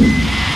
you